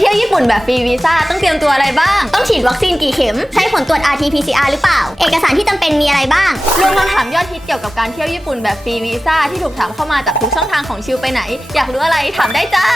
เที่ยวญี่ปุ่นแบบฟรีวีซ่าต้องเตรียมตัวอะไรบ้าง ต้องฉีดวัคซีนกี่เข็ม ใช้ผลตรวจ RT-PCR หรือเปล่า เอกสารที่จำเป็นมีอะไรบ้าง รวมคำถามยอดฮิตเกี่ยวกับการเที่ยวญี่ปุ่นแบบฟรีวีซ่าที่ถูกถามเข้ามาจากทุกช่องทางของชิวไปไหน อยากรู้อะไรถามได้จ้า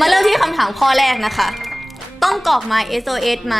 มาเริ่มที่คำถามข้อแรกนะคะ ต้องกรอก My SOS ไหม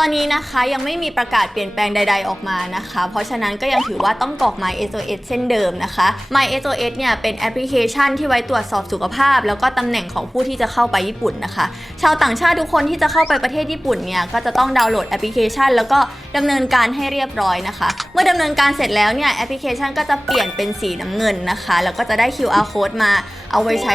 ตอนนี้นะคะยังไม่มีประกาศเปลี่ยนแปลงใด ๆออกมานะคะ เพราะฉะนั้นก็ยังถือว่าต้องกรอก My SOS เช่นเดิมนะคะ My SOS เนี่ยเป็นแอปพลิเคชันที่ไว้ตรวจสอบสุขภาพ แล้วก็ตำแหน่งของผู้ที่จะเข้าไปญี่ปุ่นนะคะ ชาวต่างชาติทุกคนที่จะเข้าไปประเทศญี่ปุ่นเนี่ยก็จะต้องดาวน์โหลดแอปพลิเคชัน แล้วก็ดำเนินการให้เรียบร้อยนะคะ เมื่อดำเนินการเสร็จแล้วเนี่ยแอปพลิเคชันก็จะเปลี่ยนเป็นสีน้ำเงินนะคะ แล้วก็จะได้ QR code มาเอาไว้ใช้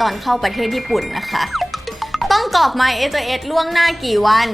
ตอนเข้าประเทศญี่ปุ่นนะคะ ต้องกรอก My SOS ล่วงหน้ากี่วัน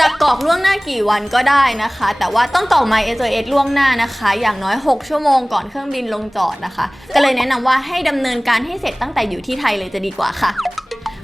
จะกรอกล่วงหน้ากี่วันก็ได้นะคะ แต่ว่าต้องกรอก My SOS ล่วงหน้านะคะ อย่างน้อย 6 ชั่วโมงก่อนเครื่องบินลงจอดนะคะ ก็เลยแนะนำว่าให้ดำเนินการให้เสร็จตั้งแต่อยู่ที่ไทยเลยจะดีกว่าค่ะ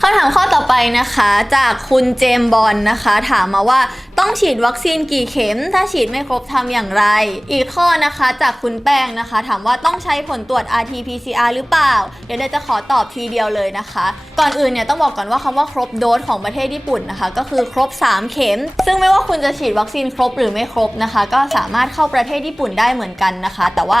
คำถามข้อต่อไปนะคะ จากคุณเจมส์บอลนะคะ ถามมาว่า ต้องฉีดวัคซีนกี่เข็ม ถ้าฉีดไม่ครบทำอย่างไร อีกข้อนะคะจากคุณแป้งนะคะ ถามว่าต้องใช้ผลตรวจ RT-PCR หรือเปล่า เดี๋ยวเดยวจะขอตอบทีเดียวเลยนะคะ ก่อนอื่นเนี่ยต้องบอกก่อนว่าคำว่าครบโดสของประเทศญี่ปุ่นนะคะ ก็คือครบ 3 เข็ม ซึ่งไม่ว่าคุณจะฉีดวัคซีนครบหรือไม่ครบนะคะ ก็สามารถเข้าประเทศญี่ปุ่นได้เหมือนกันนะคะ แต่ว่า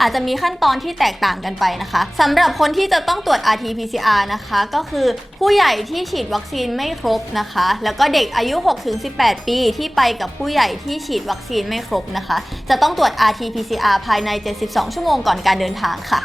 อาจจะมีขั้นตอนที่แตกต่างกันไปนะคะสำหรับคนที่จะต้องตรวจ RT-PCR นะคะ ก็คือผู้ใหญ่ที่ฉีดวัคซีนไม่ครบนะคะ แล้วก็เด็กอายุ 6-18 ปีที่ไปกับผู้ใหญ่ที่ฉีดวัคซีนไม่ครบนะคะ จะต้องตรวจ RT-PCR ภายใน 72 ชั่วโมงก่อนการเดินทางค่ะ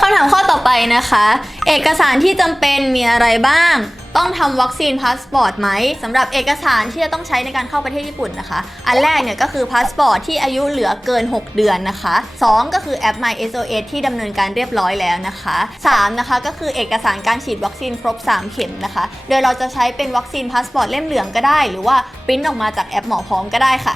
คำถามข้อต่อไปนะคะ เอกสารที่จำเป็นมีอะไรบ้าง ต้องทำวัคซีนพาสปอร์ตไหมสำหรับเอกสารที่จะต้องใช้ในการเข้าประเทศญี่ปุ่นนะคะ อันแรกเนี่ยก็คือพาสปอร์ตที่อายุเหลือเกิน 6 เดือนนะคะ 2 ก็คือแอป My SOS ที่ดำเนินการเรียบร้อยแล้วนะคะ 3 นะคะก็คือเอกสารการฉีดวัคซีนครบ 3 เข็มนะคะ โดยเราจะใช้เป็นวัคซีนพาสปอร์ตเล่มเหลืองก็ได้ หรือว่าปริ้นออกมาจากแอปหมอพร้อมก็ได้ค่ะ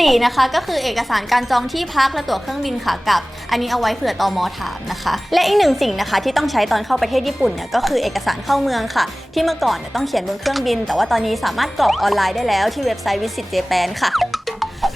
4 นะคะก็คือเอกสารการจองที่พักและตั๋วเครื่องบินขากลับ อันนี้เอาไว้เผื่อตอมอถามนะคะ และอีกหนึ่งสิ่งนะคะที่ต้องใช้ตอนเข้าประเทศญี่ปุ่นเนี่ยก็คือเอกสารเข้าเมืองค่ะ ที่เมื่อก่อนเนี่ยต้องเขียนบนเครื่องบิน แต่ว่าตอนนี้สามารถกรอกออนไลน์ได้แล้วที่เว็บไซต์ Visit Japan ค่ะ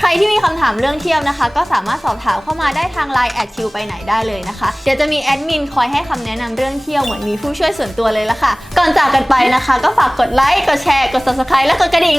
ใครที่มีคำถามเรื่องเที่ยวนะคะ ก็สามารถสอบถามเข้ามาได้ทาง Line แอดชิวไปไหนได้เลยนะคะ เดี๋ยวจะมีแอดมินคอยให้คำแนะนำเรื่องเที่ยวเหมือนมีผู้ช่วยส่วนตัวเลยละค่ะ ก่อนจากกันไปนะคะ ก็ฝากกดไลค์กดแชร์กด subscribe และกดกระดิ่ง